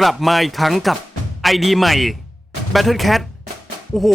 กลับมาอีกครั้งกับ ID ใหม่ Battle Cat โอ้โห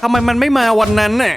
ทำไมมันไม่มาวันนั้นเนี่ย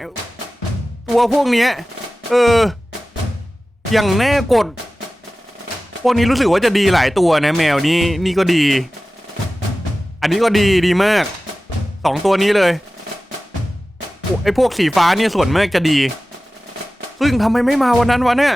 ตัวพวกเนี้ย เออ อย่างแน่กด พวกนี้รู้สึกว่าจะดีหลายตัวนะแมวนี่นี่ก็ดี อันนี้ก็ดีดีมากสองตัวนี้เลยโอ้ไอพวกสีฟ้าเนี่ยส่วนมากจะดี ซึ่งทำไมไม่มาวันนั้นวะเนี่ย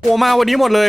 โอมาวันนี้หมดเลย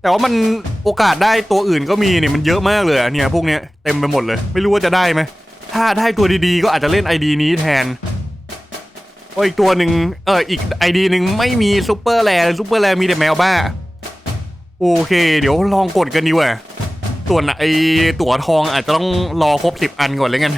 แต่ว่ามัน โอกาสได้ตัวอื่นก็มีเนี่ยมันเยอะมากเลยเนี่ยพวกเนี้ยเต็มไปหมดเลย ไม่รู้ว่าจะได้ไหมถ้าได้ตัวดีๆ ก็อาจจะเล่น ID นี้แทนโอ้อีกตัวหนึ่งเอออีก ID หนึ่งไม่มีซูเปอร์แรร์ซูเปอร์แรร์มีแต่แมวบ้า โอเค เดี๋ยวลองกดกันดีกว่าส่วนไอตั๋วทองอาจจะต้องรอครบสิบอันก่อนเลยกัน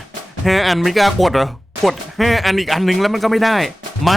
ห้าอันไม่กล้ากดเหรอกดห้าอันอีกอันนึงแล้วมันก็ไม่ได้ มา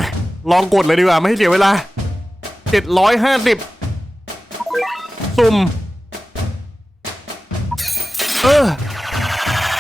ลองกดเลยดีกว่าไม่ให้เสียเวลาเจ็ดร้อยห้าสิบสุ่ม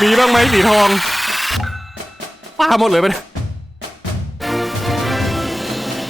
มีบ้างไหมสีทองป้าหมดเลยไป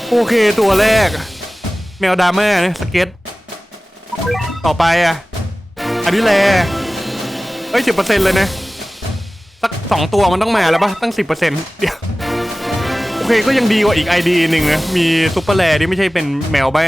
โอเคตัวแรก แมวดราม่าเนี่ยสเก็ต ต่อไปอะ อันนี้แลเอ้ยสิบเปอร์เซ็นต์เลยนะ สักสองตัวมันต้องมาแล้วปะตั้งสิบเปอร์เซ็นต์เดี๋ยวโอเคก็ยังดีกว่าอีกไอดีหนึ่งนะ มีซุปเปอร์แรที่ไม่ใช่เป็นแมวแบ้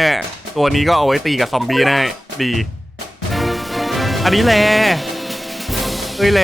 ตัวนี้ก็เอาไว้ตีกับซอมบี้ได้ดี อันนี้แลเอ้ยแล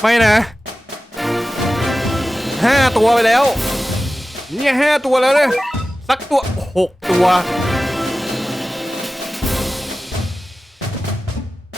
ไม่นะห้าตัวไปแล้วเนี่ยห้าตัวแล้วเนี่ยสักตัวหกตัว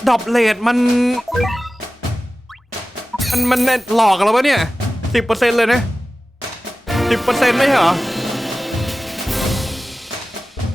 ดรอปเลทมัน มันมันหลอกเราปะเนี่ยสิบเปอร์เซ็นต์เลยนะสิบเปอร์เซ็นต์ไม่เหรอ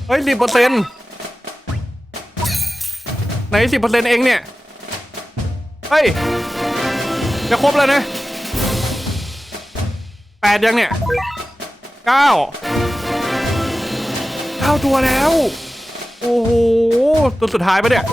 เฮ้ยสิบเปอร์เซ็นต์ไหนสิบเปอร์เซ็นต์เองเนี่ย เฮ้ย จะครบแล้วนะแปดยังเนี่ยเก้าเก้าตัวแล้ว โอ้โห ตัวสุดท้ายปะเนี่ย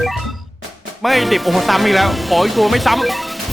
ไม่ด็บโอ้โหซ้ำอีกแล้ว ขออีกตัวไม่ซ้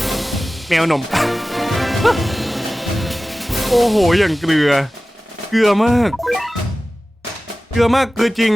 ำแมวหนม โอ้โห อย่างเกลือ เกลือมาก เกลือมาก เกลือจริง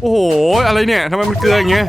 โอ้โห อะไรเนี่ยทำไมมันเกลืออย่างเงี้ย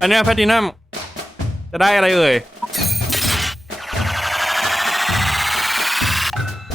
อันนี้แพตตินัม จะได้อะไรเอ่ย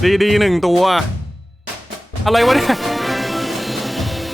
ดีดีหนึ่งตัว อะไรวะเนี่ย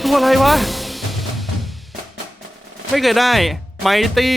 ตัวอะไรวะ ไม่เคยได้ ไมตี้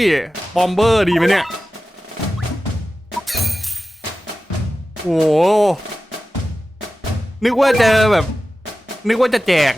บอมเบอร์ดีไหมเนี่ย โอ้โหนึกว่าจะแบบ นึกว่าจะแจก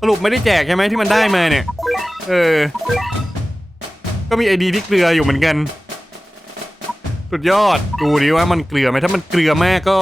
สรุปไม่ได้แจกใช่ไหมที่มันได้มาเนี่ย เออ ก็มีไอดีที่เกลืออยู่เหมือนกัน สุดยอด ดูดิว่ามันเกลือไหมถ้ามันเกลือมากก็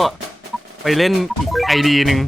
ไปเล่นอีกไอดีหนึ่ง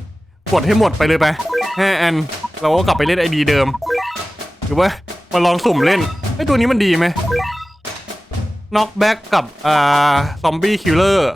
กดให้หมดไปเลยไปห้าอัน เราก็กลับไปเล่นไอดีเดิม หรือว่ามาลองสุ่มเล่นไอตัวนี้มันดีไหมน็อกแบ็กกับอ่าซอมบี้คิลเลอร์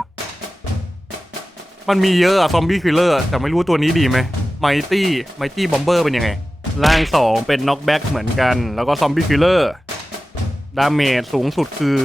มันมีเยอะอะซอมบี้คิลเลอร์แต่ไม่รู้ตัวนี้ดีไหมไมตี้ไมตี้บอมเบอร์เป็นยังไง ร่างสองเป็นน็อกแบ็กเหมือนกัน แล้วก็ซอมบี้คิลเลอร์ ดาเมจสูงสุดคือ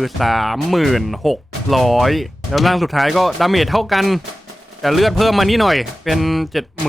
3,600 แล้วร่างสุดท้ายก็ดาเมจเท่ากัน แต่เลือดเพิ่มมานิดหน่อยเป็น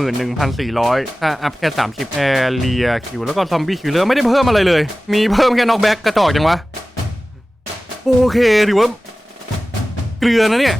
71,400 ถ้าอัพแค่ 30 แอร์เรียคิว แล้วก็ซอมบี้คิวเลอร์ไม่ได้เพิ่มอะไรเลย มีเพิ่มแค่น็อกแบ็กกระจอกจังวะ โอเคถือว่า เกลือนะเนี่ย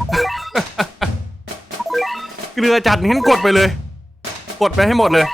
เกลือจัดงั้นกดไปเลย กดไปให้หมดเลย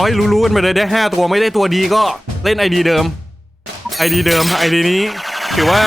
เอาให้รู้ๆกันไปเลยได้ 5 ตัวไม่ได้ตัวดีก็เล่นไอดีเดิมไอดีเดิมไอดีนี้ถือว่า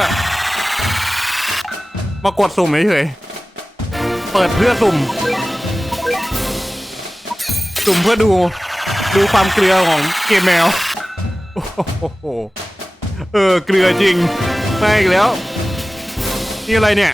มากดสุ่มเฉยๆเปิดเพื่อสุ่ม สุ่มเพื่อดูดูความเกลือของเกมแมวโอ้โหเออเกลือจริงมาอีกแล้ว นี่อะไรเนี่ย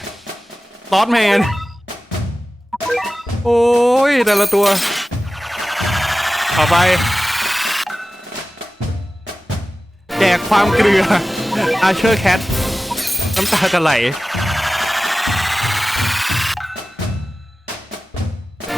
ซอสแมน โอ้ยแต่ละตัว ต่อไปแจกความเกลืออาเชอร์แคทน้ำตาจะไหล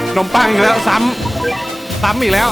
ขนมปังอีกแล้วซ้ำซ้ำอีกแล้ว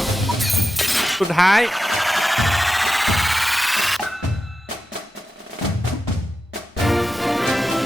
สุดท้าย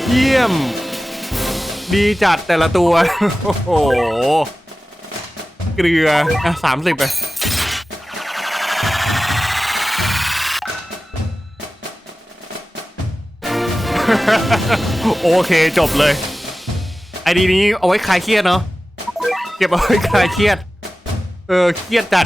เยี่ยม ดีจัดแต่ละตัว โอ้โห เกลืออะสามสิบไป โอเคจบเลย ไอดีนี้เอาไว้คลายเครียดเนาะเก็บเอาไว้คลายเครียด เออเครียดจัด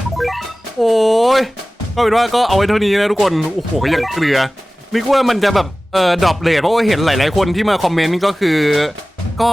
โอ้ยก็เป็นว่าก็เอาไว้เท่านี้นะทุกคนโอ้โหอย่างเกลือนึกว่ามันจะแบบเออดรอปเลทเพราะว่าเห็นหลาย ๆ คนที่มาคอมเมนต์ก็คือ ก็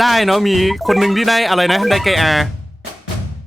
ได้เนาะมีคนหนึ่งที่ได้อะไรนะได้ไกอา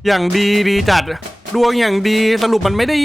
อย่างดีดีจัดดวงอย่างดีสรุปมันไม่ได้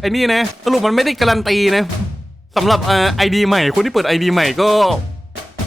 ไอ้นี่นะ สรุปมันไม่ได้การันตีนะ สำหรับไอดีใหม่คนที่เปิดไอดีใหม่ก็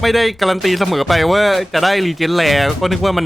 ไม่ได้การันตีเสมอไปว่าจะได้รีเจนแลก็นึกว่ามัน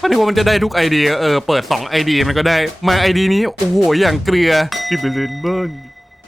ก็นึกว่ามันจะได้ทุกไอเดียเออเปิด2ไอดีมันก็ได้มาไอดีนี้โอ้โหอย่างเกลือที่ไปเล่นบ้าง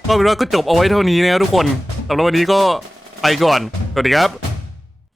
ก็เป็นว่าก็จบเอาไว้เท่านี้นะทุกคนสำหรับวันนี้ก็ไปก่อน สวัสดีครับ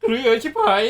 เกลือชิบหาย